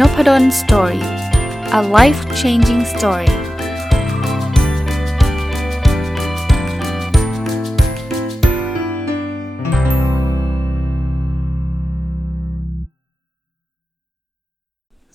Nopadol Story a life changing story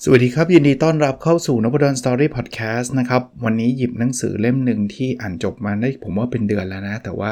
สวัสดีครับ ยินดีต้อนรับเข้าสู่นพดล Story Podcast นะครับ วันนี้หยิบหนังสือเล่มหนึ่งที่อ่านจบมาได้ผมว่าเป็นเดือนแล้วนะ แต่ว่า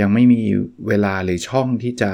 ยังไม่มีเวลาหรือช่องที่จะ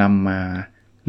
นำมา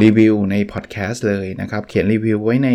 รีวิวในพอดแคสต์เลยนะครับ เขียนรีวิวไว้ใน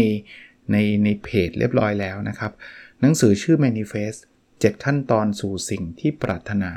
ในในเพจเรียบร้อยแล้วนะครับ หนังสือชื่อ Manifest 7 ขั้นตอนสู่สิ่งที่ปรารถนา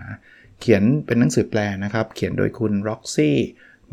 เขียนเป็นหนังสือแปลนะครับ เขียนโดยคุณ Roxy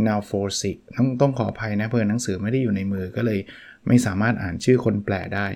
n a l f o r s i c ต้องต้องขออภัยนะเพื่อนหนังสือไม่ได้อยู่ในมือก็เลยไม่สามารถอ่านชื่อคนแปลได้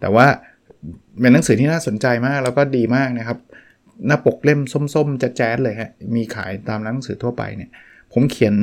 แต่ว่าเป็นหนังสือที่น่าสนใจมากแล้วก็ดีมากนะครับ หน้าปกเล่มส้มๆจะแจ๊ดเลยฮะมีขายตามร้านหนังสือทั่วไปเนี่ย ผมเขียน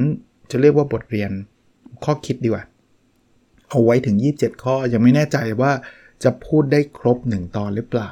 จะเรียกว่าบทเรียน ข้อคิดดีกว่า เอาไว้ถึง 27 ข้อยังไม่แน่ใจว่าจะพูดได้ครบ 1 ตอนหรือเปล่า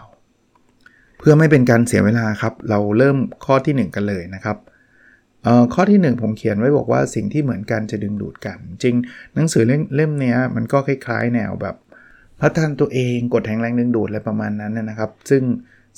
เพื่อไม่เป็นการเสียเวลาครับ เราเริ่มข้อที่ 1 กันเลยนะครับข้อที่ 1 ผมเขียนไว้บอกว่าสิ่งที่เหมือนกันจะดึงดูดกัน จริง หนังสือเล่มนี้มันก็คล้ายๆ แนวแบบ พัฒนาตัวเองกดแห่งแรงดึงดูดอะไรประมาณนั้นนะครับ ซึ่ง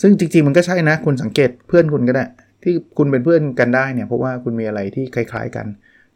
ซึ่งจริงๆ มันก็ใช่นะ คุณสังเกตเพื่อนคุณก็ได้ ที่คุณเป็นเพื่อนกันได้เนี่ยเพราะว่าคุณมีอะไรที่คล้าย ๆ กัน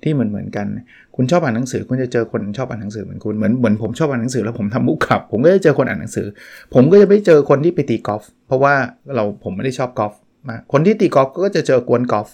ที่เหมือนเหมือนกัน คุณชอบอ่านหนังสือ คุณจะเจอคนชอบอ่านหนังสือเหมือนคุณเหมือนเหมือนผมชอบอ่านหนังสือแล้วผมทำมุกขับ ผมก็จะเจอคนอ่านหนังสือ ผมก็จะไม่เจอคนที่ไปตีกอล์ฟเพราะว่าเราผมไม่ได้ชอบกอล์ฟมาคนที่ตีกอล์ฟก็จะเจอกวนกอล์ฟ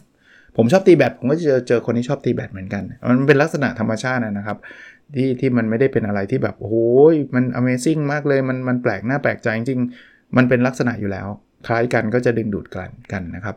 ผมชอบตีแบดผมก็จะเจอเจอคนที่ชอบตีแบดเหมือนกัน มันเป็นลักษณะธรรมชาตินะครับ ที่ที่มันไม่ได้เป็นอะไรที่แบบโอ้โหมัน Amazing มากเลยมันมันแปลกหน้าแปลกใจจริงๆมันเป็นลักษณะอยู่แล้ว คล้ายกันก็จะดึงดูดกันกันนะครับ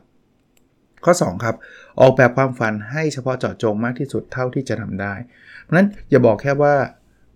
ข้อ 2 ครับ ออกแบบความฝันให้เฉพาะเจาะจงมากที่สุดเท่าที่จะทำได้ เพราะนั้นอย่าบอกแค่ว่า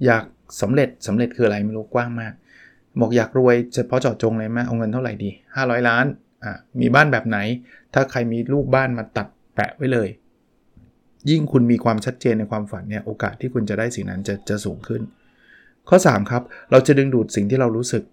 อยากสำเร็จสำเร็จคืออะไรไม่รู้กว้างมาก บอกอยากรวยเฉพาะเจาะจงเลยไหมเอาเงินเท่าไหร่ดี 500 ล้านอะมีบ้านแบบไหน ถ้าใครมีรูปบ้านมาตัดแปะไว้เลย ยิ่งคุณมีความชัดเจนในความฝันเนี่ยโอกาสที่คุณจะได้สิ่งนั้นจะจะสูงขึ้น ข้อ 3 ครับ เราจะดึงดูดสิ่งที่เรารู้สึก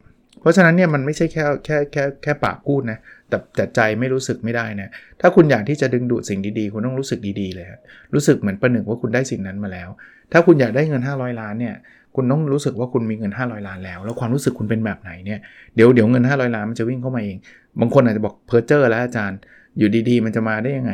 เพราะฉะนั้นเนี่ยมันไม่ใช่แค่แค่แค่แค่ปากพูดนะ แต่แต่ใจไม่รู้สึกไม่ได้นะ ถ้าคุณอยากที่จะดึงดูดสิ่งดีๆ คุณต้องรู้สึกดีๆเลยรู้สึกเหมือนประหนึ่งว่าคุณได้สิ่งนั้นมาแล้ว ถ้าคุณอยากได้เงิน 500 ล้านเนี่ย คุณต้องรู้สึกว่าคุณมีเงิน 500 ล้านแล้ว แล้วความรู้สึกคุณเป็นแบบไหนเนี่ย เดี๋ยวเดี๋ยวเงิน 500 ล้านมันจะวิ่งเข้ามาเอง บางคนอาจจะบอกเพอร์เจอร์แล้วอาจารย์ อยู่ดีๆ มันจะมาได้ยังไง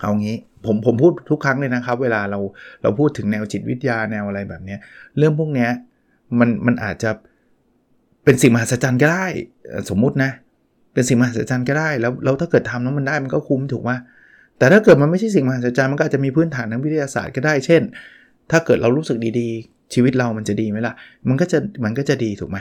เอางี้ ผมผมพูดทุกครั้งเลยนะครับ เวลาเราเราพูดถึงแนวจิตวิทยาแนวอะไรแบบนี้ เรื่องพวกนี้มันมันอาจจะเป็นสิ่งมหัศจรรย์ก็ได้ สมมุตินะ เป็นสิ่งมหัศจรรย์ก็ได้แล้วแล้วถ้าเกิดทำแล้วมันได้มันก็คุ้มถูกไหมแต่ถ้าเกิดมันไม่ใช่สิ่งมหัศจรรย์มันก็อาจจะมีพื้นฐานทางวิทยาศาสตร์ก็ได้ เช่น ถ้าเกิดเรารู้สึกดีๆ ชีวิตเรามันจะดีไหมล่ะ มันก็จะมันก็จะดีถูกไหม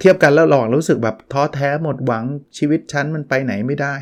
เทียบกันแล้วลองรู้สึกแบบท้อแท้หมดหวังชีวิตฉันมันไปไหนไม่ได้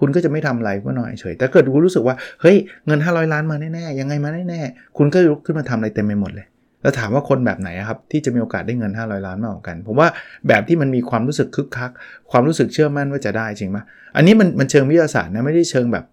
คุณก็จะไม่ทำอะไรก็หน่อยเฉย แต่เกิดคุณรู้สึกว่าเฮ้ยเงิน 500 ล้านมาแน่ๆยังไงมาแน่ๆคุณก็ลุกขึ้นมาทำอะไรเต็มไปหมดเลย แล้วถามว่าคนแบบไหนครับที่จะมีโอกาสได้เงิน 500 ล้านมากกว่ากัน ผมว่าแบบที่มันมีความรู้สึกคึกคัก ความรู้สึกเชื่อมั่นว่าจะได้จริงไหมอันนี้มันมันเชิงวิทยาศาสตร์นะไม่ได้เชิงแบบ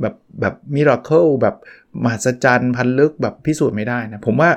แบบแบบมิราเคิลแบบมหัศจรรย์พันลึกแบบพิสูจน์ไม่ได้นะผมว่า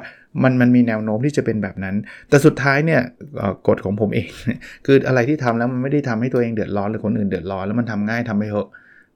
มันมันมีแนวโน้มที่จะเป็นแบบนั้น แต่สุดท้ายเนี่ยกฎของผมเอง คืออะไรที่ทำแล้วมันไม่ได้ทำให้ตัวเองเดือดร้อนหรือคนอื่นเดือดร้อนแล้วมันทำง่ายทำไม่เหอะ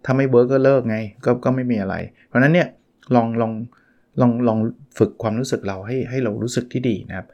ทำไม่เวิร์กก็เลิกไงก็ก็ไม่มีอะไร เพราะนั้นเนี่ยลองลอง ลองลองฝึกความรู้สึกเราให้ให้เรารู้สึกที่ดีนะครับ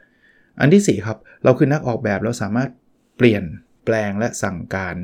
อันที่ 4 ครับ เราคือนักออกแบบเราสามารถเปลี่ยนแปลงและสั่งการ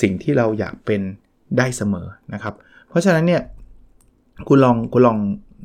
สิ่งที่เราอยากเป็นได้เสมอนะครับ เพราะฉะนั้นเนี่ยคุณลองคุณลอง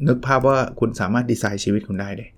นึกภาพว่าคุณสามารถดีไซน์ชีวิตคุณได้เลย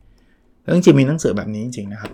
แล้วจริงมีหนังสือแบบนี้จริงๆนะครับ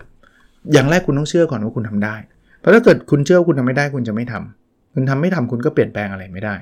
อย่างแรกคุณต้องเชื่อก่อนว่าคุณทำได้ เพราะถ้าเกิดคุณเชื่อคุณทำไม่ได้คุณจะไม่ทำคุณทำไม่ทำคุณก็เปลี่ยนแปลงอะไรไม่ได้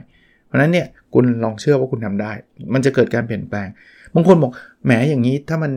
เพราะนั้นเนี่ยคุณลองเชื่อว่าคุณทำได้ มันจะเกิดการเปลี่ยนแปลงบางคนบอกแหมอย่างนี้ถ้ามัน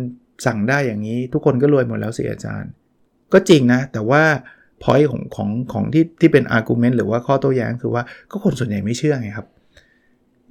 สั่งได้อย่างนี้ ทุกคนก็รวยหมดแล้วสิอาจารย์ ก็จริงนะ แต่ว่าพอยของของของที่ที่เป็น argument หรือว่าข้อโต้แย้งคือว่าก็คนส่วนใหญ่ไม่เชื่อไงครับ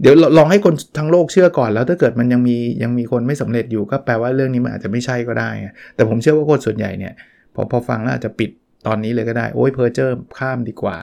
เดี๋ยวลองให้คนทั้งโลกเชื่อก่อนแล้วถ้าเกิดมันยังมียังมีคนไม่สำเร็จอยู่ก็แปลว่าเรื่องนี้มันอาจจะไม่ใช่ก็ได้ แต่ผมเชื่อว่าคนส่วนใหญ่เนี่ยพอพอฟังแล้วอาจจะปิดตอนนี้เลยก็ได้ โอ้ยเพอร์เจอร์ข้ามดีกว่า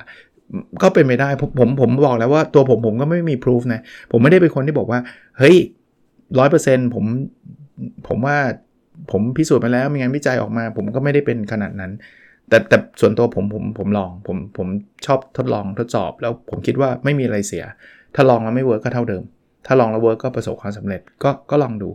ก็เป็นไม่ได้ผมผมบอกแล้วว่าตัวผมผมก็ไม่มีพิสูจนะผมไม่ได้เป็นคนที่บอกว่า เฮ้ย ร้อยเปอร์เซ็นต์ผมผมว่าผมพิสูจน์มาแล้วมีงานวิจัยออกมา ผมก็ไม่ได้เป็นขนาดนั้น แต่แต่ส่วนตัวผมผมผมลองผมผมชอบทดลองทดสอบ แล้วผมคิดว่าไม่มีอะไรเสีย ถ้าลองแล้วไม่ work ก็เท่าเดิม ถ้าลองแล้ว work ก็ประสบความสำเร็จก็ก็ลองดู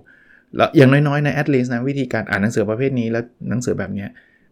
แล้วอย่างน้อยๆใน at least นะวิธีการอ่านหนังสือประเภทนี้แล้วหนังสือแบบนี้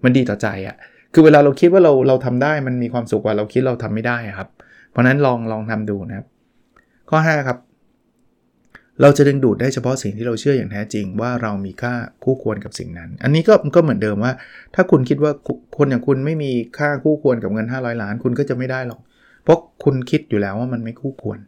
มันดีต่อใจอะ่ะคือเวลาเราคิดว่าเราเราทำได้มันมีความสุขกว่าเราคิดเราทำไม่ได้ครับ เพราะนั้นลองลองทำดูนะครับ ข้อ 5 ครับ เราจะดึงดูดได้เฉพาะสิ่งที่เราเชื่ออย่างแท้จริง ว่าเรามีค่าคู่ควรกับสิ่งนั้น อันนี้ก็ก็เหมือนเดิมว่า ถ้าคุณคิดว่าคนอย่างคุณไม่มีค่าคู่ควรกับเงิน 500 ล้าน คุณก็จะไม่ได้หรอก เพราะคุณคิดอยู่แล้วว่ามันไม่คู่ควร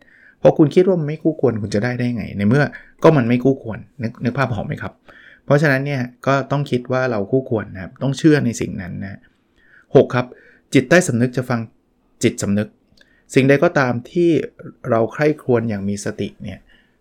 พอคุณคิดว่ามันไม่คู่ควรคุณจะได้ได้ไง ในเมื่อก็มันไม่คู่ควรนึกนึกภาพออกไหมครับ เพราะฉะนั้นเนี่ยก็ต้องคิดว่าเราคู่ควรนะครับต้องเชื่อในสิ่งนั้นนะหครับ จิตใต้สำนึกจะฟังจิตสำนึก สิ่งใดก็ตามที่เราใคร่ครวญอย่างมีสติเนี่ย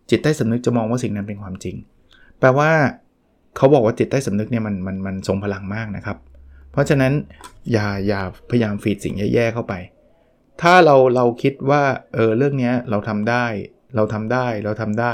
จิตใต้สำนึกจะมองว่าสิ่งนั้นเป็นความจริง แปลว่าเขาบอกว่าจิตใต้สำนึกเนี่ยมันมันมันทรงพลังมากนะครับ เพราะฉะนั้นอย่าอย่าพยายามฟีดสิ่งแย่ๆเข้าไป ถ้าเราเราคิดว่าเออเรื่องนี้เราทำได้ เราทำได้เราทำได้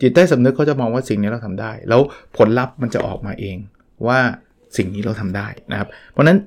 จิตใต้สำนึกเขาจะมองว่าสิ่งนี้เราทำได้ แล้วผลลัพธ์มันจะออกมาเองว่าสิ่งนี้เราทำได้นะครับ เพราะนั้น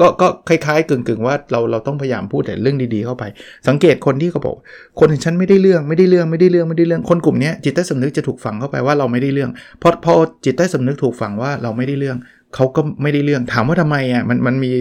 ก็ก็คล้ายๆกึ่งๆว่าเราเราต้องพยายามพูดแต่เรื่องดีๆเข้าไป สังเกตคนที่เขาบอก คนอย่างฉันไม่ได้เรื่องไม่ได้เรื่องไม่ได้เรื่องไม่ได้เรื่องคนกลุ่มนี้จิตใต้สำนึกจะถูกฝังเข้าไปว่าเราไม่ได้เรื่องพอพอจิตใต้สำนึกถูกฝังว่าเราไม่ได้เรื่องเขาก็ไม่ได้เรื่องถามว่าทำไมอะมันมันมี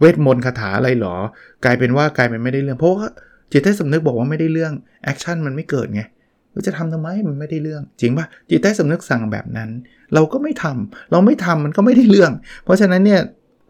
เวทมนต์คาถาอะไรหรอ กลายเป็นว่ากลายเป็นไม่ได้เรื่องเพราะว่าจิตใต้สำนึกบอกว่าไม่ได้เรื่องแอคชั่นมันไม่เกิดไงเราจะทำทำไมมันไม่ได้เรื่อง จริงปะจิตใต้สำนึกสั่งแบบนั้น เราก็ไม่ทำเราไม่ทำมันก็ไม่ได้เรื่อง เพราะฉะนั้นเนี่ย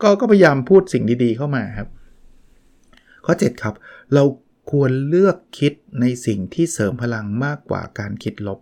ก็ก็พยายามพูดสิ่งดีๆเข้ามาครับ ข้อ 7 ครับ เราควรเลือกคิดในสิ่งที่เสริมพลังมากกว่าการคิดลบ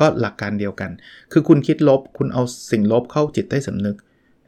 ก็หลักการเดียวกัน คือคุณคิดลบ คุณเอาสิ่งลบเข้าจิตใต้สำนึก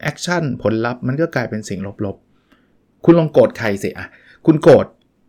action ผลลัพธ์มันก็กลายเป็นสิ่งลบๆ คุณลองโกรธใครสิอะคุณโกรธ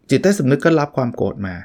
จิตใต้สำนึกก็รับความโกรธมา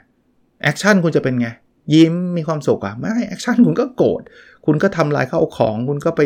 action คุณจะเป็นไง ยิ้มมีความสุขอะไม่ action คุณก็โกรธคุณก็ทำลายข้าวของ คุณก็ไป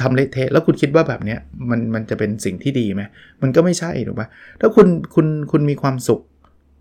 ทำเละเทะแล้วคุณคิดว่าแบบเนี้ยมันมันจะเป็นสิ่งที่ดีไหมมันก็ไม่ใช่ถูกปะถ้าคุณคุณคุณมีความสุข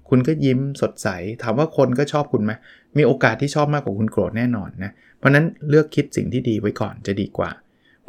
คุณก็ยิ้มสดใส ถามว่าคนก็ชอบคุณไหมมีโอกาสที่ชอบมากกว่าคุณโกรธแน่นอนนะเพราะนั้นเลือกคิดสิ่งที่ดีไว้ก่อนจะดีกว่า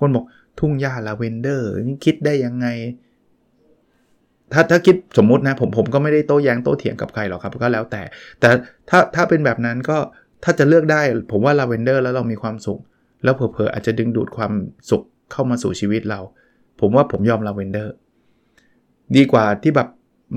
คนบอกทุ่งหญ้าลาเวนเดอร์นี่คิดได้ยังไง ถ้าถ้าคิดสมมุตินะผมผมก็ไม่ได้โต้แย้งโต้เถียงกับใครหรอกครับก็แล้วแต่ แต่ถ้าถ้าเป็นแบบนั้นก็ถ้าจะเลือกได้ ผมว่าลาเวนเดอร์แล้วเรามีความสุข แล้วเผลอๆอาจจะดึงดูดความสุขเข้ามาสู่ชีวิตเรา ผมว่าผมยอมลาเวนเดอร์ดีกว่าที่แบบ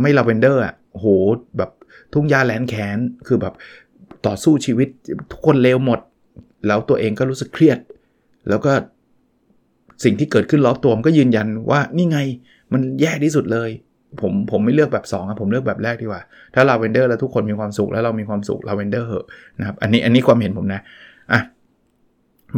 ไม่ลาเวนเดอร์อะโหแบบทุ่งหญ้าแร้นแค้นคือแบบต่อสู้ชีวิตทุกคนเลวหมด แล้วตัวเองก็รู้สึกเครียด แล้วก็สิ่งที่เกิดขึ้นรอบตัวมันก็ยืนยันว่านี่ไงมันแย่ที่สุดเลย ผมผมไม่เลือกแบบ2อะผมเลือกแบบแรกดีกว่า ถ้าลาเวนเดอร์แล้วทุกคนมีความสุขแล้วเรามีความสุขลาเวนเดอร์เหอะนะครับอันนี้อันนี้ความเห็นผมนะอะ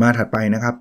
มาถัดไปนะครับ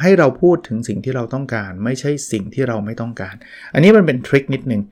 ให้เราพูดถึงสิ่งที่เราต้องการ ไม่ใช่สิ่งที่เราไม่ต้องการ อันนี้มันเป็นทริคนิดนึง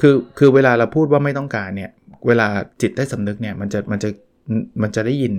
คือคือเวลาเราพูดว่าไม่ต้องการเนี่ยเวลาจิตได้สำนึกเนี่ยมันจะมันจะมันจะได้ยิน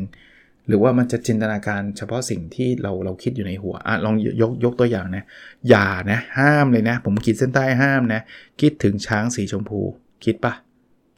หรือว่ามันจะจินตนาการเฉพาะสิ่งที่เราเราคิดอยู่ในหัวอะลองยกยกตัวอย่างนะอย่านะห้ามเลยนะ ผมขีดเส้นใต้ห้ามนะคิดถึงช้างสีชมพู คิดปะ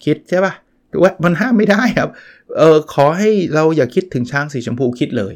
คิดใช่ปะว่ามันห้ามไม่ได้ครับเออขอให้เราอย่าคิดถึงช้างสีชมพูคิดเลย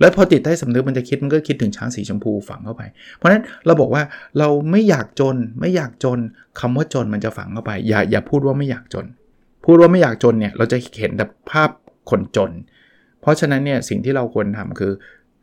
แล้วพอติดใต้สำนึกมันจะคิดมันก็คิดถึงช้างสีชมพูฝังเข้าไป เพราะฉะนั้นเราบอกว่าเราไม่อยากจนไม่อยากจนคำว่าจนมันจะฝังเข้าไป อย่าอย่าพูดว่าไม่อยากจน พูดว่าไม่อยากจนเนี่ยเราจะเห็นแต่ภาพคนจน เพราะฉะนั้นเนี่ยสิ่งที่เราควรทำคือ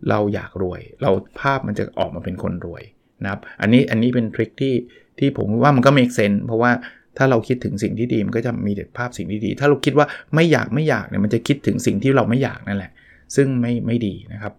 เราอยากรวย เราภาพมันจะออกมาเป็นคนรวยนะครับอันนี้อันนี้เป็นทริคที่ที่ผมว่ามันก็ make sense เพราะว่าถ้าเราคิดถึงสิ่งที่ดีมันก็จะมีแต่ภาพสิ่งที่ดี ถ้าเราคิดว่าไม่อยากไม่อยากเนี่ยมันจะคิดถึงสิ่งที่เราไม่อยากนั่นแหละ ซึ่งไม่ไม่ดีนะครับ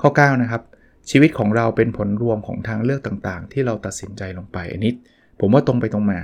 ข้อ 9 นะครับ ชีวิตของเราเป็นผลรวมของทางเลือกต่างๆ ที่เราตัดสินใจลงไปอันนี้ผมว่าตรงไปตรงมา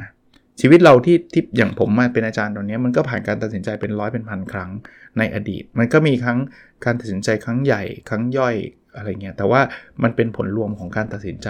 ชีวิตเราที่ที่อย่างผมมาเป็นอาจารย์ตอนนี้มันก็ผ่านการตัดสินใจเป็นร้อยเป็นพันครั้งในอดีต มันก็มีครั้งการตัดสินใจครั้งใหญ่ครั้งย่อยอะไรเงี้ยแต่ว่ามันเป็นผลรวมของการตัดสินใจ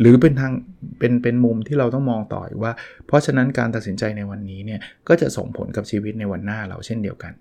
หรือเป็นทางเป็นเป็นมุมที่เราต้องมองต่อว่า เพราะฉะนั้นการตัดสินใจในวันนี้เนี่ยก็จะส่งผลกับชีวิตในวันหน้าเราเช่นเดียวกัน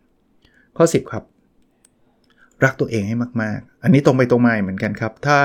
ข้อ 10 ครับ รักตัวเองให้มากๆ อันนี้ตรงไปตรงมาเหมือนกันครับ ถ้า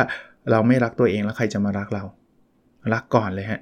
เราไม่รักตัวเองแล้วใครจะมารักเรา รักก่อนเลยฮะ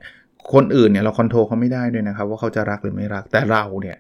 คนอื่นเนี่ยเราคอนโทรลเขาไม่ได้ด้วยนะครับ ว่าเขาจะรักหรือไม่รัก แต่เราเนี่ย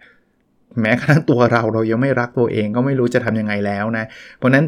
แม้กระทั่งตัวเราเรายังไม่รักตัวเองก็ไม่รู้จะทํำยังไงแล้วนะ เพราะนั้น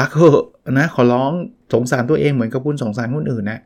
รักเถอะนะขอร้องสงสารตัวเองเหมือนกับคุณสงสารคนอื่นนะ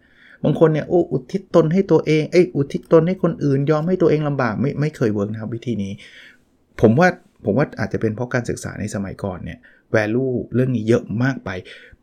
บางคนเนี่ยโอ้อุทิศตนให้ตัวเองเอ้ยอุทิศตนให้คนอื่น ยอมให้ตัวเองลำบากไม่ไม่เคยเวิร์กนะครับวิธีนี้ ผมว่าผมว่าอาจจะเป็นเพราะการศึกษาในสมัยก่อนเนี่ย value เรื่องนี้เยอะมากไป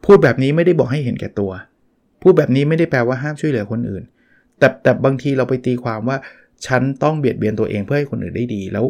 พูดแบบนี้ไม่ได้บอกให้เห็นแก่ตัว พูดแบบนี้ไม่ได้แปลว่าห้ามช่วยเหลือคนอื่น แต่แต่บางทีเราไปตีความว่าฉันต้องเบียดเบียนตัวเองเพื่อให้คนอื่นได้ดี แล้ว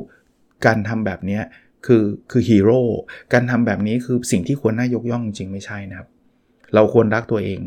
การทำแบบนี้คือคือฮีโร่การทำแบบนี้คือสิ่งที่ควรน่ายกย่องจริงไม่ใช่นะครับ เราควรรักตัวเอง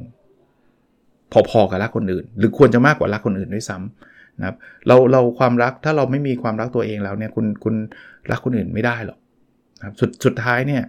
พอๆกับรักคนอื่น หรือควรจะมากกว่ารักคนอื่นด้วยซ้ำนะครับเราเราความรักถ้าเราไม่มีความรักตัวเองแล้วเนี่ยคุณคุณรักคนอื่นไม่ได้หรอกนะครับสุดสุดท้ายเนี่ย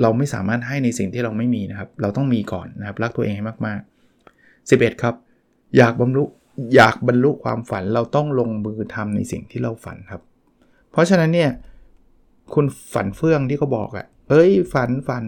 เราไม่สามารถให้ในสิ่งที่เราไม่มีนะครับ เราต้องมีก่อนนะครับ รักตัวเองให้มากๆ 11 ครับ อยากบรรลุอยากบรรลุความฝันเราต้องลงมือทำในสิ่งที่เราฝันครับ เพราะฉะนั้นเนี่ยคุณฝันเฟื่องที่เขาบอกอะ่ะเอ้ยฝันฝัน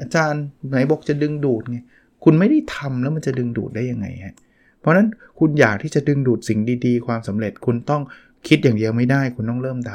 อาจารย์ไหนบอกจะดึงดูดไงคุณไม่ได้ทำแล้วมันจะดึงดูดได้ยังไงฮะเพราะนั้นคุณอยากที่จะดึงดูดสิ่งดีๆ ความสำเร็จคุณต้องคิดอย่างเดียวไม่ได้ คุณต้องเริ่มท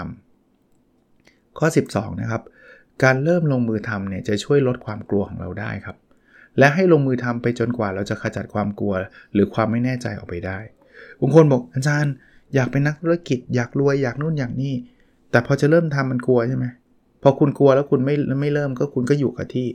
ำข้อ 12 นะครับ การเริ่มลงมือทำเนี่ยจะช่วยลดความกลัวของเราได้ครับ และให้ลงมือทำไปจนกว่าเราจะขจัดความกลัว หรือความไม่แน่ใจออกไปได้บางคนบอกอาจารย์ อยากเป็นนักธุรกิจอยากรวยอยากนู่นอย่างนี้ แต่พอจะเริ่มทำมันกลัวใช่ไหมพอคุณกลัวแล้วคุณไม่ไม่เริ่มก็คุณก็อยู่กับที่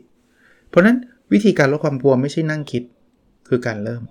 เพราะนั้นวิธีการลดความกลัวไม่ใช่นั่งคิดคือการเริ่ม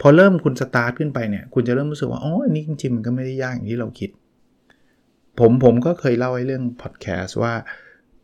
พอเริ่มคุณสตาร์ทขึ้นไปเนี่ย คุณจะเริ่มรู้สึกว่าอ๋ออันนี้จริงๆมันก็ไม่ได้ยากอย่างที่เราคิด ผมผมก็เคยเล่าไอ้เรื่องพอดแคสต์ว่า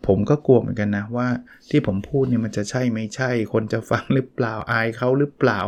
ผมก็กลัวเหมือนกันนะว่าที่ผมพูดเนี่ยมันจะใช่ไม่ใช่ คนจะฟังหรือเปล่าอายเขาหรือเปล่า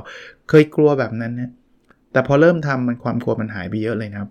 เคยกลัวแบบนั้นนะแต่พอเริ่มทำมันความกลัวมันหายไปเยอะเลยนะครับ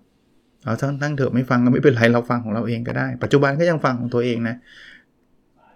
เอาทั้งทั้งเถอะไม่ฟังก็ไม่เป็นไรเราฟังของเราเองก็ได้ ปัจจุบันก็ยังฟังของตัวเองนะ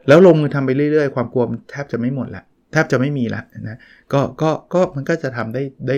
แล้วลงมือทำไปเรื่อยๆ ความกลัวแทบจะไม่หมดละแทบจะไม่มีละนะก็ก็ก็มันก็จะทำได้ได้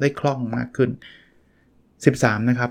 ได้คล่องมากขึ้น 13 นะครับ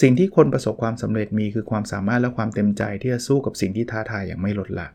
สิ่งที่คนประสบความสำเร็จมีคือความสามารถและความเต็มใจที่จะสู้กับสิ่งที่ท้าทายอย่างไม่ลดละ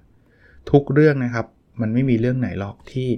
ทุกเรื่องนะครับ มันไม่มีเรื่องไหนหรอกที่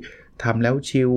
ทำแล้วชิล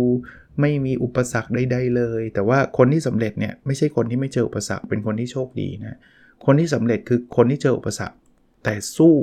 ไม่มีอุปสรรคใดๆเลย แต่ว่าคนที่สำเร็จเนี่ยไม่ใช่คนที่ไม่เจออุปสรรคเป็นคนที่โชคดีนะคนที่สำเร็จคือคนที่เจออุปสรรค แต่สู้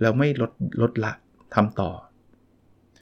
แล้วไม่ลดลดละทำต่อ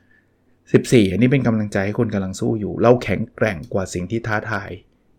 14 อันนี้เป็นกำลังใจให้คนกำลังสู้อยู่ เราแข็งแกร่งกว่าสิ่งที่ท้าทาย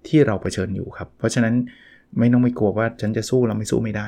ที่เราเผชิญอยู่ครับ เพราะฉะนั้น ไม่ต้องไม่กลัวว่าฉันจะสู้เราไม่สู้ไม่ได้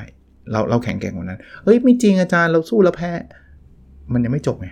เราเราแข็งแกร่งกว่านั้นเฮ้ยไม่จริงอาจารย์เราสู้แล้วแพ้ มันยังไม่จบไง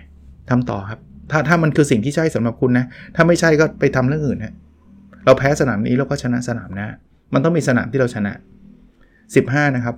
ทำต่อครับ ถ้าถ้ามันคือสิ่งที่ใช่สำหรับคุณนะ ถ้าไม่ใช่ก็ไปทำเรื่องอื่นนะเราแพ้สนามนี้เราก็ชนะสนามหน้ามันต้องมีสนามที่เราชนะ 15 นะครับ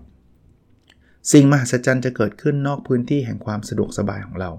สิ่งมหัศจรรย์จะเกิดขึ้นนอกพื้นที่แห่งความสะดวกสบายของเรา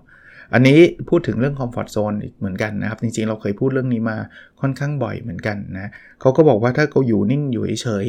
อันนี้พูดถึงเรื่องคอมฟอร์ทโซนอีกเหมือนกันนะครับ จริงๆ เราเคยพูดเรื่องนี้มาค่อนข้างบ่อยเหมือนกันนะเขาก็บอกว่าถ้าเขาอยู่นิ่งอยู่เฉย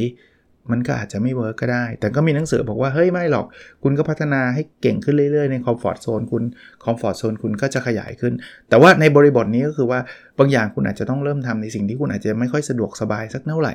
มันก็อาจจะไม่ work ก็ได้ แต่ก็มีหนังสือบอกว่า เฮ้ย ไม่หรอก คุณก็พัฒนาให้เก่งขึ้นเรื่อยๆ ใน comfort zone คุณ comfort zone คุณก็จะขยายขึ้น แต่ว่าในบริบทนี้ก็คือว่าบางอย่างคุณอาจจะต้องเริ่มทำในสิ่งที่คุณอาจจะไม่ค่อยสะดวกสบายสักเท่าไหร่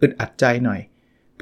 อึดอัดใจหน่อย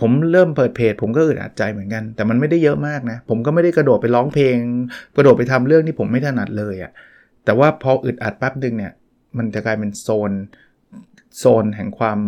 ผมเริ่มเปิดเพจ ผมก็อึดอัดใจเหมือนกัน แต่มันไม่ได้เยอะมากนะ ผมก็ไม่ได้กระโดดไปร้องเพลง กระโดดไปทำเรื่องที่ผมไม่ถนัดเลยอะ่ะแต่ว่าพออึดอัดแป๊บนึงเนี่ยมันจะกลายเป็นโซนโซนแห่งความ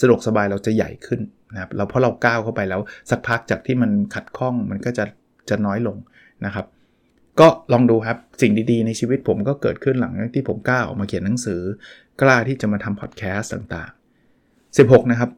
สะดวกสบายเราจะใหญ่ขึ้น นะครับเราเพราะเราก้าวเข้าไปแล้วสักพักจากที่มันขัดข้องมันก็จะจะน้อยลงนะครับ ก็ลองดูครับสิ่งดีๆ ในชีวิตผมก็เกิดขึ้นหลังที่ผมกล้าออกมาเขียนหนังสือกล้าที่จะมาทำพอดแคสต์ต่างๆ 16 นะครับ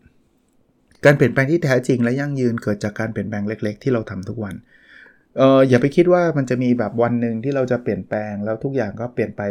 การเปลี่ยนแปลงที่แท้จริงและยั่งยืนเกิดจากการเปลี่ยนแปลงเล็ก ๆ ที่เราทำทุกวันเอออย่าไปคิดว่ามันจะมีแบบวันหนึ่งที่เราจะเปลี่ยนแปลง แล้วทุกอย่างก็เปลี่ยนไป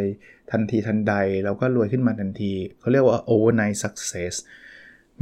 ทันทีทันใด เราก็รวยขึ้นมาทันที เขาเรียกว่า overnight success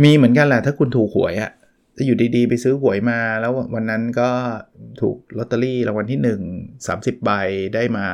มีเหมือนกันแหละถ้าคุณถูกหวยอะถ้าอยู่ดีๆ ไปซื้อหวยมา แล้ววันนั้นก็ถูกลอตเตอรี่รางวัลที่ 1 30 ใบได้มา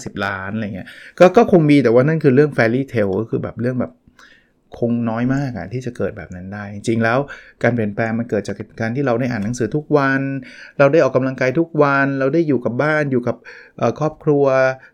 50 ล้านอะไรเงี้ยก็ก็คงมีแต่ว่านั่นคือเรื่องแฟรี่เทลก็คือแบบเรื่องแบบคงน้อยมากอะที่จะเกิดแบบนั้นได้ จริงแล้วการเปลี่ยนแปลงมันเกิดจากการที่เราได้อ่านหนังสือทุกวัน เราได้ออกกำลังกายทุกวัน เราได้อยู่กับบ้านอยู่กับครอบครัว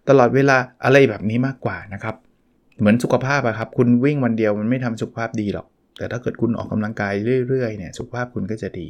ตลอดเวลาอะไรแบบนี้มากกว่านะครับ เหมือนสุขภาพอะครับ คุณวิ่งวันเดียวมันไม่ทำสุขภาพดีหรอก แต่ถ้าเกิดคุณออกกำลังกายเรื่อยๆเนี่ยสุขภาพคุณก็จะดี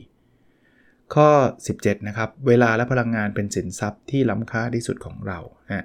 ข้อ 17 นะครับ เวลาและพลังงานเป็นสินทรัพย์ที่ล้ำค่าที่สุดของเรา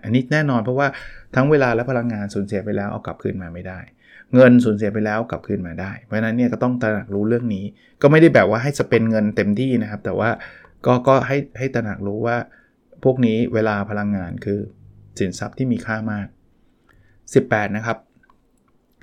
อันนี้แน่นอนเพราะว่าทั้งเวลาและพลังงานสูญเสียไปแล้วเอากลับคืนมาไม่ได้ เงินสูญเสียไปแล้วกลับคืนมาได้ เพราะฉะนั้นเนี่ยก็ต้องตระหนักรู้เรื่องนี้ ก็ไม่ได้แบบว่าให้สเปนเงินเต็มที่นะครับ แต่ว่าก็ก็ให้ให้ตระหนักรู้ว่าพวกนี้เวลาพลังงานคือสินทรัพย์ที่มีค่ามาก 18 นะครับ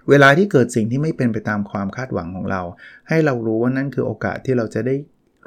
เวลาที่เกิดสิ่งที่ไม่เป็นไปตามความคาดหวังของเรา ให้เรารู้ว่านั่นคือโอกาสที่เราจะได้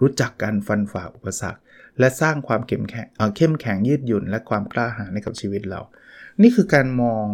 รู้จักการฟันฝ่าอุปสรรค และสร้างความเข้มแข็งเข้มแข็งยืดหยุ่น และความกล้าหาญในกับชีวิตเรา นี่คือการมอง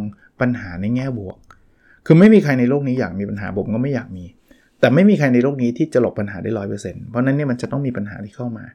ปัญหาในแง่บวก คือไม่มีใครในโลกนี้อยากมีปัญหาผมก็ไม่อยากมี แต่ไม่มีใครในโลกนี้ที่จะหลบปัญหาได้ร้อยเปอร์เซ็นต์เพราะนั้นเนี่ยมันจะต้องมีปัญหาที่เข้ามา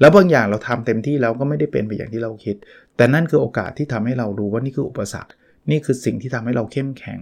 แล้วบางอย่างเราทำเต็มที่แล้วก็ไม่ได้เป็นไปอย่างที่เราคิด แต่นั่นคือโอกาสที่ทำให้เรารู้ว่านี่คืออุปสรรค นี่คือสิ่งที่ทำให้เราเข้มแข็ง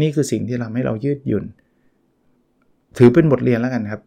นี่คือสิ่งที่ทำให้เรายืดหยุ่น ถือเป็นบทเรียนแล้วกันครับ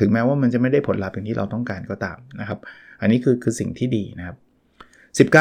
ถึงแม้ว่ามันจะไม่ได้ผลลัพธ์อย่างที่เราต้องการก็ตามนะครับ อันนี้คือคือสิ่งที่ดีนะครับ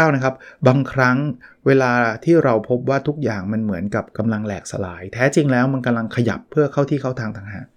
19 นะครับ บางครั้งเวลาที่เราพบว่าทุกอย่างมันเหมือนกับกำลังแหลกสลาย แท้จริงแล้วมันกำลังขยับเพื่อเข้าที่เข้าทางต่างหาก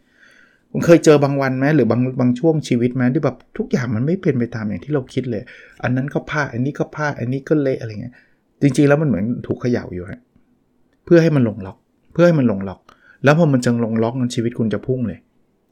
คุณเคยเจอบางวันไหมหรือบางบางช่วงชีวิตไหมที่แบบทุกอย่างมันไม่เป็นไปตามอย่างที่เราคิดเลย อันนั้นก็พลาดอันนี้ก็พลาดอันนี้ก็เละอะไรเงี้ยจริงๆแล้วมันเหมือนถูกเขย่าอยู่ฮะเพื่อให้มันลงล็อก เพื่อให้มันลงล็อก แล้วพอมันจังลงล็อกนั้นชีวิตคุณจะพุ่งเลย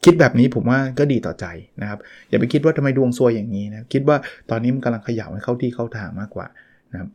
คิดแบบนี้ผมว่าก็ดีต่อใจนะครับ อย่าไปคิดว่าทำไมดวงซวยอย่างนี้นะคิดว่าตอนนี้มันกำลังขย่าให้เข้าที่เข้าทางมากกว่านะครับ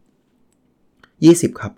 20 ครับ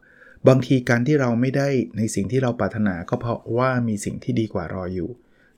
บางทีการที่เราไม่ได้ในสิ่งที่เราปรารถนาก็เพราะว่ามีสิ่งที่ดีกว่ารออยู่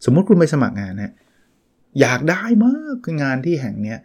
สมมุติคุณไปสมัครงานนะอยากได้มากงานที่แห่งเนี้ย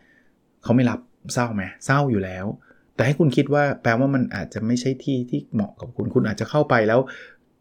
เขาไม่รับเศร้าไหมเศร้าอยู่แล้ว แต่ให้คุณคิดว่าแปลว่ามันอาจจะไม่ใช่ที่ที่เหมาะกับคุณ คุณอาจจะเข้าไปแล้ว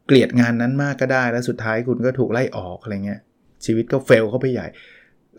เกลียดงานนั้นมากก็ได้ แล้วสุดท้ายคุณก็ถูกไล่ออกอะไรเงี้ยชีวิตก็เฟลเข้าไปใหญ่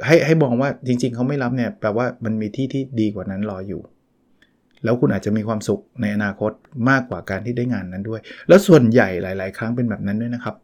ให้ให้มองว่าจริง ๆ เขาไม่รับเนี่ยแปลว่ามันมีที่ที่ดีกว่านั้นรออยู่ แล้วคุณอาจจะมีความสุขในอนาคตมากกว่าการที่ได้งานนั้นด้วย แล้วส่วนใหญ่หลาย ๆ ครั้งเป็นแบบนั้นด้วยนะครับ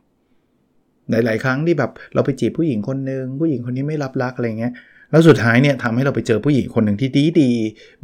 หลาย ๆ ครั้งที่แบบเราไปจีบผู้หญิงคนหนึ่งผู้หญิงคนนี้ไม่รับรักอะไรเงี้ยแล้วสุดท้ายเนี่ยทำให้เราไปเจอผู้หญิงคนหนึ่งที่ดีดี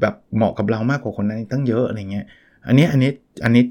แบบเหมาะกับเรามากกว่าคนนั้นตั้งเยอะอะไรเงี้ย อันนี้อันนี้อันนี้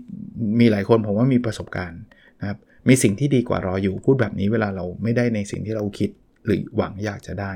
มีหลายคนผมว่ามีประสบการณ์นะครับมีสิ่งที่ดีกว่ารออยู่พูดแบบนี้เวลาเราไม่ได้ในสิ่งที่เราคิดหรือหวังอยากจะได้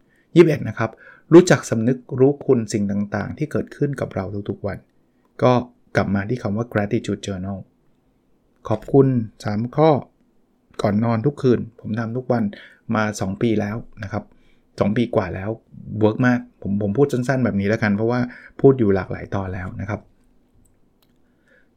21นะครับรู้จักสำนึกรู้คุณสิ่งต่างๆ ที่เกิดขึ้นกับเราทุกๆวัน ก็กลับมาที่คำว่า gratitude journal ขอบคุณ 3 ข้อก่อนนอนทุกคืน ผมทำทุกวันมา 2 ปีแล้วนะครับ 2 ปีกว่าแล้วเวิร์กมาก ผมผมพูดสั้นๆแบบนี้แล้วกัน เพราะว่าพูดอยู่หลากหลายตอนแล้วนะครับ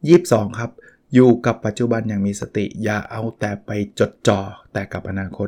22 ครับ อยู่กับปัจจุบันอย่างมีสติ อย่าเอาแต่ไปจดจ่อแต่กับอนาคต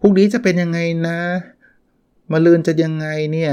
พรุ่งนี้จะเป็นยังไงนะมาลืนจะยังไงเนี่ย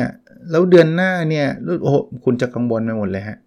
แล้วเดือนหน้าเนี่ยโอ้คุณจะกังวลไปหมดเลยฮะ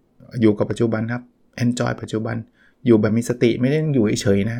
อยู่กับปัจจุบันครับ enjoy ปัจจุบัน อยู่แบบมีสติไม่ได้อยู่เฉยๆนะ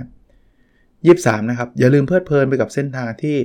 ยี่สามนะครับ อย่าลืมเพลิดเพลินไปกับเส้นทางที่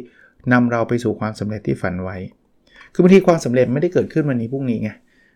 นำเราไปสู่ความสำเร็จที่ฝันไว้ คือบางทีความสำเร็จไม่ได้เกิดขึ้นวันนี้พรุ่งนี้ไง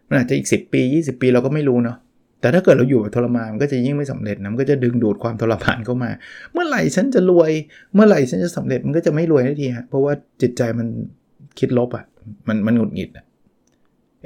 มันอาจจะอีก 10 ปี 20 ปีเราก็ไม่รู้เนาะ แต่ถ้าเกิดเราอยู่แบบทรมานมันก็จะยิ่งไม่สำเร็จนะมันก็จะดึงดูดความทรมานเข้ามา เมื่อไหร่ฉันจะรวย เมื่อไหร่ฉันจะสำเร็จมันก็จะไม่รวยทันทีฮะเพราะว่าจิตใจมันคิดลบอะ่ะมันมันหงุดหงิดอะ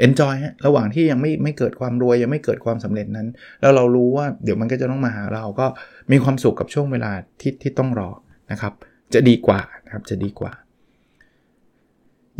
เอนจอยฮะระหว่างที่ยังไม่ไม่เกิดความรวยยังไม่เกิดความสำเร็จนั้น แล้วเรารู้ว่าเดี๋ยวมันก็จะต้องมาหาเราก็มีความสุขกับช่วงเวลาที่ที่ต้องรอนะครับ จะดีกว่านะครับจะดีกว่า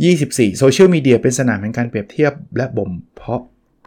24โซเชียลมีเดียเป็นสนามแห่งการเปรียบเทียบและบ่มเพาะ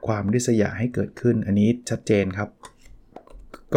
ความริษยาให้เกิดขึ้น อันนี้ชัดเจนครับ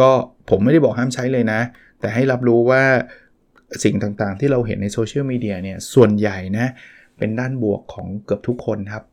ก็ผมไม่ได้บอกห้ามใช้เลยนะ แต่ให้รับรู้ว่าสิ่งต่างๆ ที่เราเห็นในโซเชียลมีเดียเนี่ยส่วนใหญ่นะเป็นด้านบวกของเกือบทุกคนครับ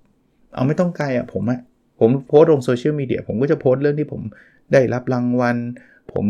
เอาไม่ต้องไกลอะผมอะผมโพสลงโซเชียลมีเดียผมก็จะโพสเรื่องที่ผมได้รับรางวัล ผม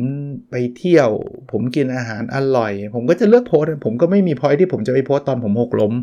ไปเที่ยว ผมกินอาหารอร่อย ผมก็จะเลือกโพสผมก็ไม่มีพอยที่ผมจะไปโพสตอนผมหกล้ม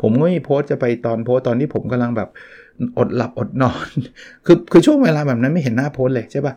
ผมก็ไม่มีโพสจะไปตอนโพสตอนที่ผมกำลังแบบอดหลับอดนอน คือคือช่วงเวลาแบบนั้นไม่เห็นหน้าโพสเลยใช่ปะ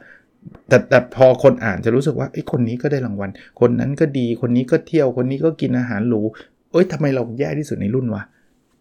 แต่แต่พอคนอ่านจะรู้สึกว่าไอ้คนนี้ก็ได้รางวัล คนนั้นก็ดีคนนี้ก็เที่ยวคนนี้ก็กินอาหารหรูเอ้ยทำไมเราแย่ที่สุดในรุ่นวะ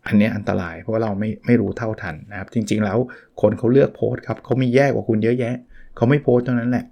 อันนี้อันตรายเพราะว่าเราไม่ไม่รู้เท่าทันนะครับ จริง ๆ แล้วคนเขาเลือกโพสครับเขามีแย่กว่าคุณเยอะแยะเขาไม่โพสเท่านั้นแหละ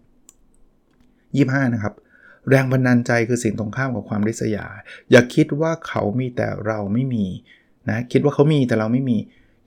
25 นะครับ แรงบันดาลใจคือสิ่งตรงข้ามกับความริษยา อย่าคิดว่าเขามีแต่เราไม่มีนะคิดว่าเขามีแต่เราไม่มี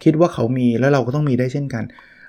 คิดว่าเขามีแล้วเราก็ต้องมีได้เช่นกัน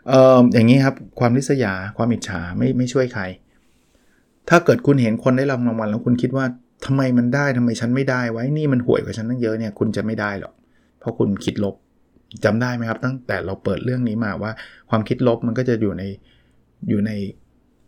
เอออย่างนี้ครับความริษยาความอิจฉาไม่ไม่ช่วยใคร ถ้าเกิดคุณเห็นคนได้รางวัลแล้วคุณคิดว่าทำไมมันได้ทำไมฉันไม่ได้ไว้นี่มันห่วยกว่าฉันตั้งเยอะเนี่ยคุณจะไม่ได้หรอกเพราะคุณคิดลบจำได้ไหมครับ ตั้งแต่เราเปิดเรื่องนี้มาว่าความคิดลบมันก็จะอยู่ในอยู่ใน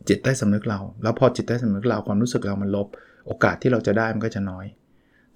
จิตใต้สำนึกเรา แล้วพอจิตใต้สำนึกเราความรู้สึกเรามันลบ โอกาสที่เราจะได้มันก็จะน้อย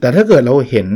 แต่ถ้าเกิดเราเห็น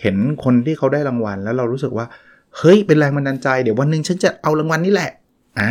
เห็นคนที่เขาได้รางวัล แล้วเรารู้สึกว่า เฮ้ย เป็นแรงบันดาลใจเดี๋ยววันหนึ่งฉันจะเอารางวัลนี้แหละ อ่า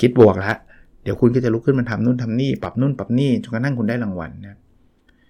คิดบวกแล้วเดี๋ยวคุณก็จะลุกขึ้นมาทำนู่นทำนี่ปรับนู่นปรับนี่จนกระทั่งคุณได้รางวัลนะ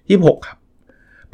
ยี่หกครับ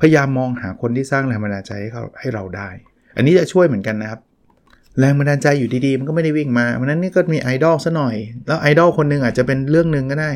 พยายามมองหาคนที่สร้างแรงบันดาลใจให้เขาให้เราได้ อันนี้จะช่วยเหมือนกันนะครับ แรงบันดาลใจอยู่ดีๆ มันก็ไม่ได้วิ่งมาเพราะนั้นนี่ก็มีไอดอลซะหน่อย แล้วไอดอลคนหนึ่งอาจจะเป็นเรื่องหนึ่งก็ได้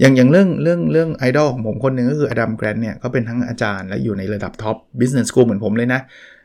อย่างอย่างเรื่องเรื่องเรื่องไอดอลของผมคนหนึ่งก็คือ Adam Grant เนี่ยเขาเป็นทั้งอาจารย์และอยู่ในระดับ top business school เหมือนผมเลยนะ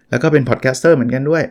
แล้วก็เป็น podcaster เหมือนกันด้วย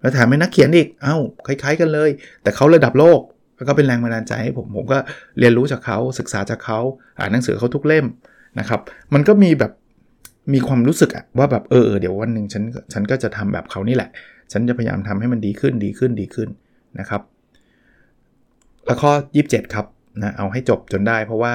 แล้วแถมเป็นนักเขียนอีก เอา้าคล้ายๆกันเลย แต่เขาระดับโลกแล้วก็เป็นแรงบันดาลใจให้ผมผมก็เรียนรู้จากเขาศึกษาจากเขาอ่านหนังสือเขาทุกเล่มนะครับ มันก็มีแบบมีความรู้สึกอะว่าแบบเออเดี๋ยววันหนึ่งฉันฉันก็จะทำแบบเขานี่แหละ ฉันจะพยายามทำให้มันดีขึ้นดีขึ้นดีขึ้นนะครับ แล้วข้อ 27 ครับนะเอาให้จบจนได้ เพราะว่า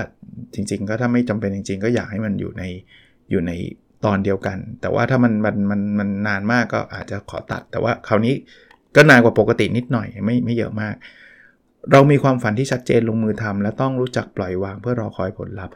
จริง ๆ ก็ถ้าไม่จำเป็นจริง ๆ ก็อยากให้มันอยู่ในอยู่ในตอนเดียวกัน แต่ว่าถ้ามันมันมันมันนานมากก็อาจจะขอตัด แต่ว่าคราวนี้ก็นานกว่าปกตินิดหน่อยไม่ไม่เยอะมาก เรามีความฝันที่ชัดเจนลงมือทำและต้องรู้จักปล่อยวางเพื่อรอคอยผลลัพธ์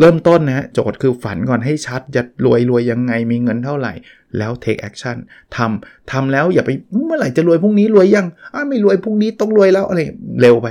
เริ่มต้นนะโจทย์คือฝันก่อนให้ชัดจะรวยรวยยังไงมีเงินเท่าไหร่ แล้ว take action ทำทำแล้วอย่าไปเมื่อไหร่จะรวยพรุ่งนี้รวยยังอ้าไม่รวยพรุ่งนี้ต้องรวยแล้วอะไรเร็วไป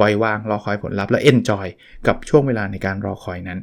ปล่อยวางรอคอยผลลัพธ์แล้ว enjoy กับช่วงเวลาในการรอคอยนั้น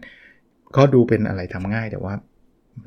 ก็ดูเป็นอะไรทำง่ายแต่ว่า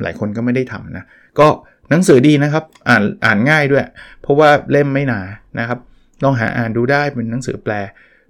หลายคนก็ไม่ได้ทำนะก็หนังสือดีนะครับ อ่านอ่านง่ายด้วย เพราะว่าเล่มไม่หนานะครับ ลองหาอ่านดูได้เป็นหนังสือแปล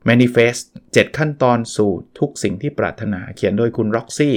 Manifest 7 ขั้นตอนสู่ทุกสิ่งที่ปรารถนาเขียนโดยคุณ Roxy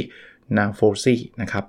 n a f o r c y นะครับ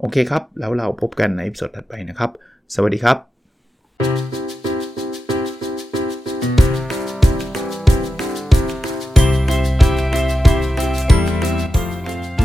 โอเคครับ แล้วเราพบกันในสดถัดไปนะครับ สวัสดีครับ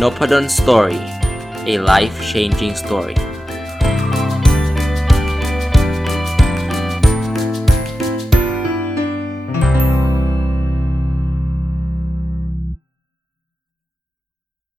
n o p a d o n Story a life changing story